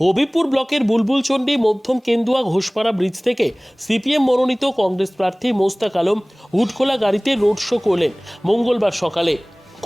হবিবপুর ব্লকের বুলবুলচণ্ডী, মধ্যম কেন্দুয়া, ঘোষপাড়া ব্রিজ থেকে সিপিএম মনোনীত কংগ্রেস প্রার্থী মোস্তাক আলম হুটখোলা গাড়িতে রোড শো করলেন মঙ্গলবার সকালে।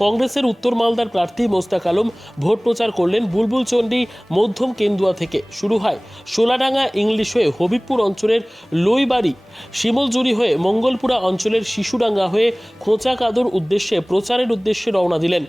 কংগ্রেসের উত্তর মালদার প্রার্থী মোস্তাক আলম ভোট প্রচার করলেন বুলবুলচণ্ডী, মধ্যম কেন্দুয়া থেকে। শুরু হয় সোলাডাঙ্গা ইংলিশ হয়ে হবিবপুর অঞ্চলের লইবাড়ি, শিমলজুরি হয়ে মঙ্গলপুরা অঞ্চলের শিশুডাঙ্গা হয়ে খোঁচা কাদর উদ্দেশ্যে প্রচারের উদ্দেশ্যে রওনা দিলেন।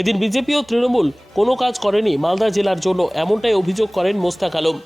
এদিন বিজেপি ও তৃণমূল কোনো কাজ করেনি মালদা জেলার জন্য, এমনটাই অভিযোগ করেন মোস্তাক আলম।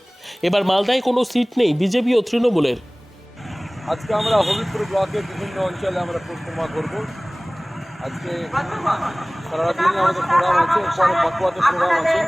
এবার মালদায় কোনো সিট নেই বিজেপি ও তৃণমূলের। আজকে আমরা হবিপুর ব্লকের বিভিন্ন অঞ্চলে আমরা পরিক্রমা করব। আজকে সারাদিনই আমাদের প্রোগ্রাম আছে পরে পাকুয়াতে প্রোগ্রাম আছে।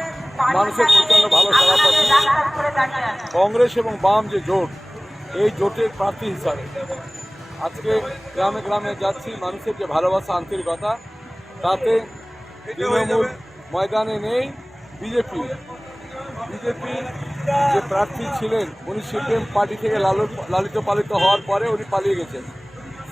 মানুষের প্রচণ্ড ভালো সারা পাচ্ছে কংগ্রেস এবং বাম যে জোট, এই জোটের প্রার্থী হিসাবে আজকে গ্রামে গ্রামে যাচ্ছি, মানুষের যে ভালোবাসা, আন্তরিকতা, তাতে তৃণমূল ময়দানে নেই বিজেপি। বিজেপি যে প্রার্থী ছিলেন, উনি সিপিএম পার্টি থেকে লালন লালিত পালিত হওয়ার পরে উনি পালিয়ে গেছেন।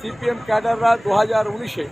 সিপিএম ক্যাডাররা দু হাজার উনিশে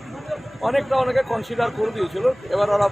অনেকটা অনেকে কনসিডার করে দিয়েছিল। এবার ওরা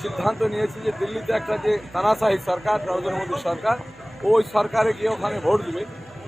সিদ্ধান্ত নিয়েছে যে দিল্লিতে একটা যে তানাশাহী সরকার নরেন্দ্র মোদী সরকার, ওই সরকারে গিয়ে ওখানে ভোট দিবে।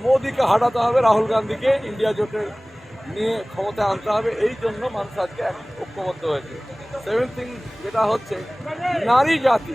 মোদিকে হাঁটাতে হবে রাহুল গান্ধীকে, ইন্ডিয়া জোটের নিয়ে ক্ষমতায় আনতে হবে, এই জন্য মানুষ আজকে ঐক্যবদ্ধ হয়েছে। সেভেন থিং যেটা হচ্ছে, নারী জাতি।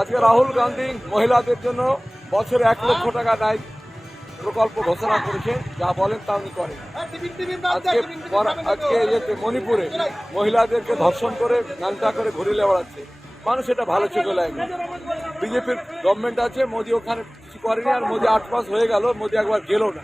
আজকে রাহুল গান্ধী মহিলাদের জন্য বছরে এক লক্ষ টাকা দেয় প্রকল্প ঘোষণা করেছেন যা বলেন তা উনি করেন। আজকে আজকে মণিপুরে মহিলাদেরকে ধর্ষণ করে নানটা করে ঘুরিলে বেড়াচ্ছে মানুষ এটা ভালো চোখে লাগে বিজেপির গভর্নমেন্ট আছে মোদি ওখানে কিছু করেনি আর মোদি আট মাস হয়ে গেল মোদি একবার গেল না।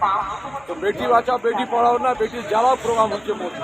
তো বেটি বাঁচাও বেটি পড়াও না বেটি জ্বালাও প্রোগ্রাম হচ্ছে মোদি।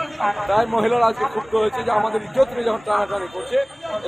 তাই মহিলারা আজকে ক্ষুব্ধ হয়েছে যে আমাদের ইজ্জত নিয়ে যখন টানাটানি করছে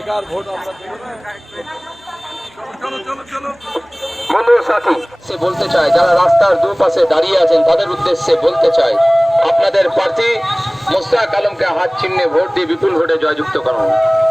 একার ভোট আমরা দেবো না। সে বলতে চায় যারা রাস্তার দুপাশে দাঁড়িয়ে আছেন তাদের উদ্দেশ্যে বলতে চায় আপনাদের প্রার্থী মোস্তাক কালমকে হাত চিহ্নে ভোট দিয়ে বিপুল ভোটে জয়যুক্ত করুন।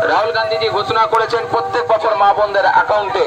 রাহুল গান্ধীজি ঘোষণা করেছেন, প্রত্যেক বছর মা বোনদের অ্যাকাউন্টে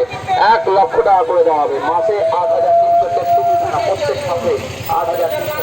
এক লক্ষ টাকা করে দেওয়া হবে। মাসে আট হাজার তিনশো প্রত্যেক মাসে আট হাজার তিনশো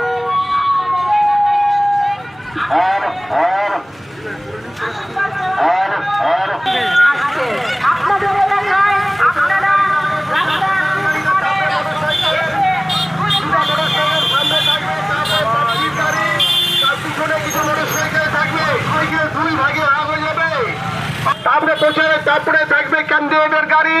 তারপরে পেছনে তারপরে থাকবে ক্যান্ডিডেটের গাড়ি,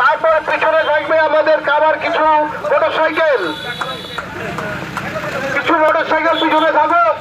তারপরে পিছনে থাকবে আমাদের কাবার কিছু মোটর সাইকেল কিছু মোটর সাইকেল পিছনে থাকুক,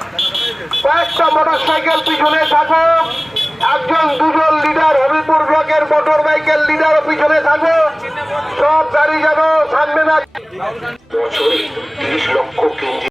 কয়েকটা মোটর সাইকেল পিছনে থাকুক, একজন, দুজন লিডার হবিপুর ব্লকের মোটর বাইকের লিডার পিছনে থাকো সব গাড়ি যেন সামনে না বছরে তিরিশ লক্ষ কেন্দ্রীয়